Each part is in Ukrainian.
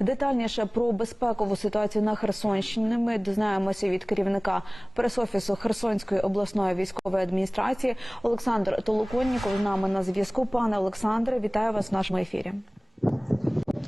Детальніше про безпекову ситуацію на Херсонщині ми дізнаємося від керівника пресофісу Херсонської обласної військової адміністрації Олександр Толоконніков. з нами на зв'язку. Пане Олександре, вітаю вас в нашому ефірі.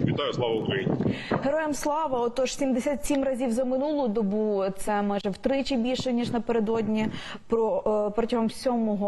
Вітаю, слава Україні! Героям слава! Отож, 77 разів за минулу добу це майже втричі більше ніж напередодні. Про е, протягом 7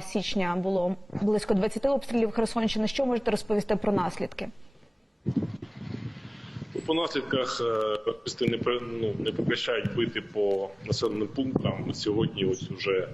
січня було близько 20 обстрілів Херсонщини. Що можете розповісти про наслідки? По наслідках е, не пер- ну, не прекращають бити по населеним пунктам. Сьогодні, ось вже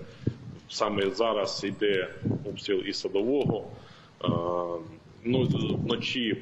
саме зараз йде обстріл і садового. Е, Ну вночі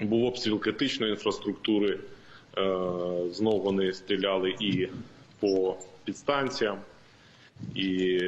був обстріл критичної інфраструктури. Е, Знову вони стріляли і по підстанціям. І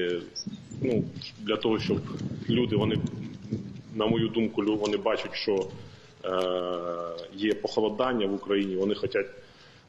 ну, для того, щоб люди, вони, на мою думку, вони бачать, що є похолодання в Україні, вони хочуть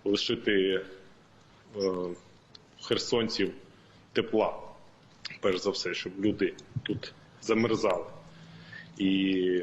лишити е, херсонців тепла, перш за все, щоб люди тут замерзали. І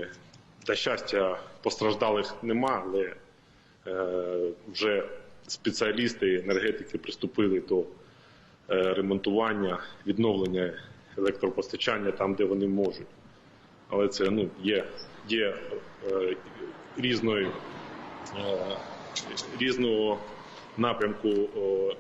на щастя, постраждалих нема, але е, вже спеціалісти, енергетики приступили до е, ремонтування, відновлення електропостачання там, де вони можуть. Але це ну, є, є е, різної, е, різного напрямку е,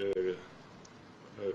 е,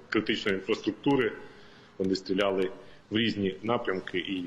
критичної інфраструктури. Вони стріляли в різні напрямки, і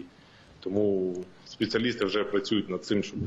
тому спеціалісти вже працюють над цим, щоб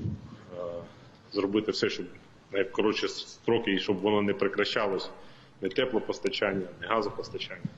зробити все, щоб найкоротші строки, і щоб воно не прекращалось не теплопостачання, не газопостачання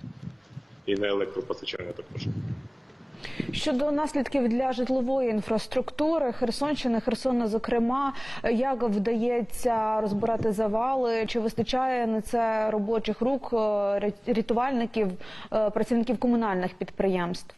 і не електропостачання також. Щодо наслідків для житлової інфраструктури Херсонщини, Херсона, зокрема, як вдається розбирати завали? Чи вистачає на це робочих рук, е, рятувальників, е, працівників комунальних підприємств?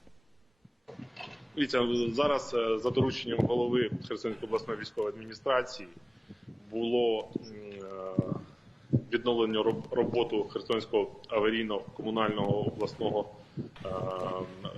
Дивіться, зараз е, за дорученням голови Херсонської обласної військової адміністрації було відновлено роботу Херсонського аварійно-комунального обласного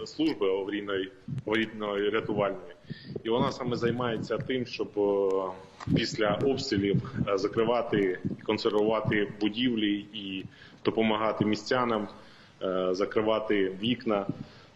служби аварійної, аварійної рятувальної. І вона саме займається тим, щоб е, після обстрілів е, закривати і консервувати будівлі і допомагати містянам е, закривати вікна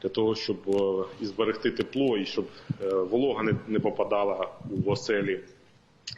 для того, щоб е, і зберегти тепло і щоб е, волога не, попадала у оселі.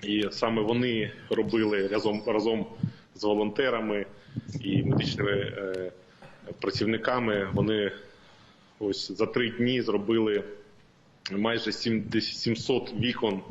І саме вони робили разом разом з волонтерами і медичними е, працівниками. Вони ось за три дні зробили майже 70 700 вікон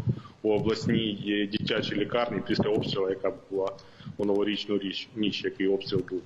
у обласній е, дитячій лікарні після обстрілу, яка була у новорічну річ, ніч, який обстріл був.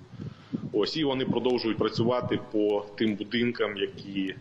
Ось і вони продовжують працювати по тим будинкам, які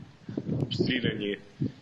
обстріляні,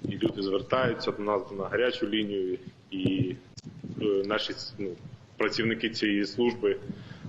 і люди звертаються до нас на гарячу лінію, і е, наші ну, працівники цієї служби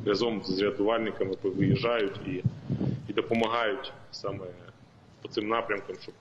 разом з рятувальниками виїжджають і, і допомагають саме по цим напрямкам, щоб,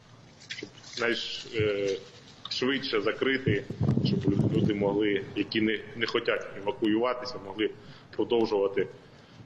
щоб найшвидше закрити, щоб люди могли, які не, не хочуть евакуюватися, могли продовжувати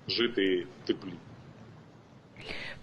жити теплі.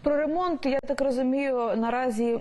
Про ремонт, я так розумію, наразі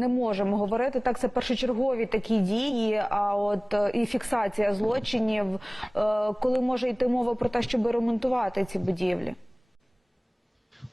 не можемо говорити. Так, це першочергові такі дії. А от е, і фіксація злочинів, е, коли може йти мова про те, щоб ремонтувати ці будівлі.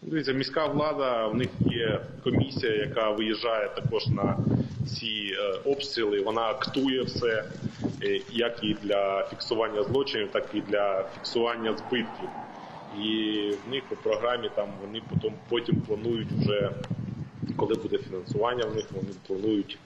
Дивіться, міська влада, в них є комісія, яка виїжджає також на ці е, обстріли. Вона актує все, е, як і для фіксування злочинів, так і для фіксування збитків. І в них у програмі там вони потім потім планують вже, коли буде фінансування, в них вони планують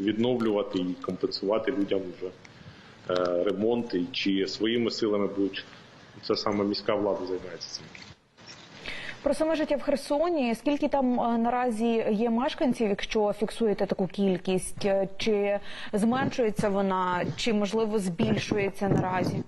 відновлювати і компенсувати людям вже е, ремонт, і чи своїми силами будуть. Це саме міська влада займається цим. Про саме життя в Херсоні. Скільки там е, наразі є мешканців, якщо фіксуєте таку кількість, Е, чи зменшується вона, чи можливо збільшується наразі?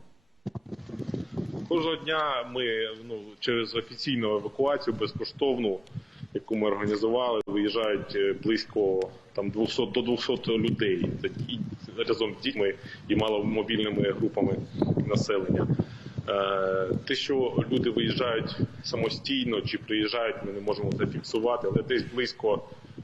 Кожного дня ми ну, через офіційну евакуацію безкоштовну, яку ми організували, виїжджають е, близько там 200 до 200 людей Це разом з дітьми і маломобільними групами населення. Е, Те, що люди виїжджають самостійно чи приїжджають, ми не можемо це фіксувати, але десь близько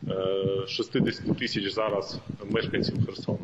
е, 60 тисяч зараз мешканців Херсону.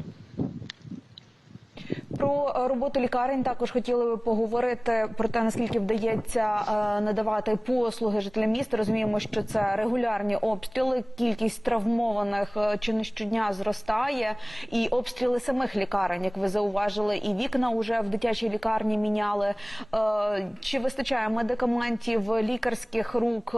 Про роботу лікарень також хотіли би поговорити про те, наскільки вдається е, надавати послуги жителям міста. Розуміємо, що це регулярні обстріли. Кількість травмованих е, чи не щодня зростає, і обстріли самих лікарень, як ви зауважили, і вікна вже в дитячій лікарні міняли. Е, Чи вистачає медикаментів, лікарських рук,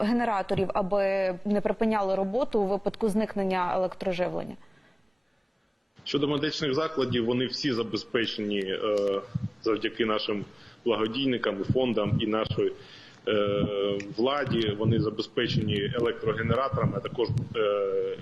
генераторів, аби не припиняли роботу у випадку зникнення електроживлення? Щодо медичних закладів, вони всі забезпечені е, завдяки нашим благодійникам, фондам і нашої е, владі. Вони забезпечені електрогенераторами, а також е,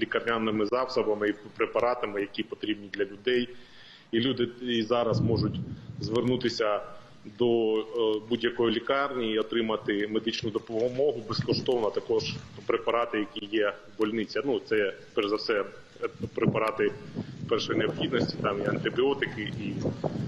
лікарняними засобами і препаратами, які потрібні для людей. І люди і зараз можуть звернутися до е, будь-якої лікарні і отримати медичну допомогу безкоштовно. Також препарати, які є в больниці. Ну це перш за все е, препарати першої необхідності, там і антибіотики, і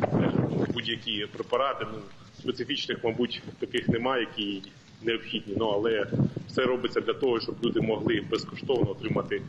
е, будь-які препарати. Ну специфічних, мабуть, таких немає, які необхідні. Ну але все робиться для того, щоб люди могли безкоштовно отримати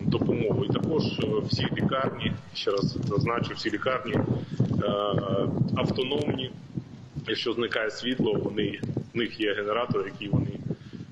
допомогу. І також всі лікарні, ще раз зазначу, всі лікарні автономні. Якщо зникає світло, вони в них є генератори, який вони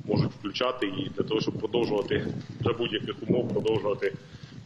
можуть включати і для того, щоб продовжувати за будь-яких умов продовжувати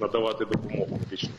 надавати допомогу медичну.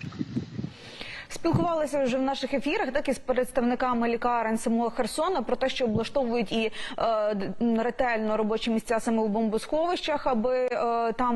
Спілкувалися вже в наших ефірах, так і з представниками лікарень самого Херсона про те, що облаштовують і е, ретельно робочі місця саме у бомбосховищах, аби е, там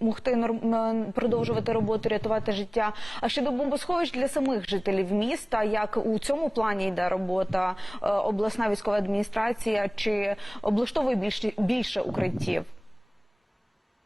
могти норм- продовжувати роботу, рятувати життя. А щодо бомбосховищ для самих жителів міста, як у цьому плані йде робота е, обласна військова адміністрація, чи облаштовує більше більше укриттів?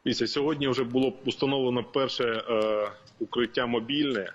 Дивіться, сьогодні вже було установлено перше е, укриття мобільне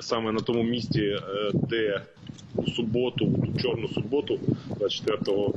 саме на тому місці, е, де у суботу, у чорну суботу, 24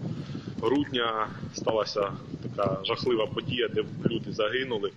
грудня, сталася така жахлива подія, де люди загинули.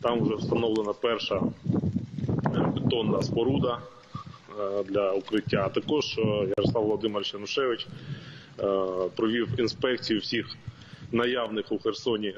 Там вже встановлена перша е, бетонна споруда е, для укриття. А також Ярослав Володимирович Янушевич провів інспекцію всіх наявних у Херсоні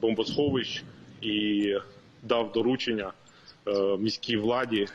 бомбосховищ і дав доручення міській владі,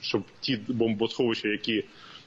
щоб ті бомбосховища, які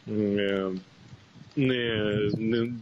е, не, не,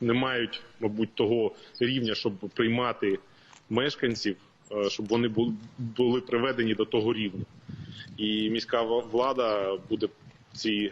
не мають, мабуть, того рівня, щоб приймати мешканців, е, щоб вони були приведені до того рівня. І міська влада буде ці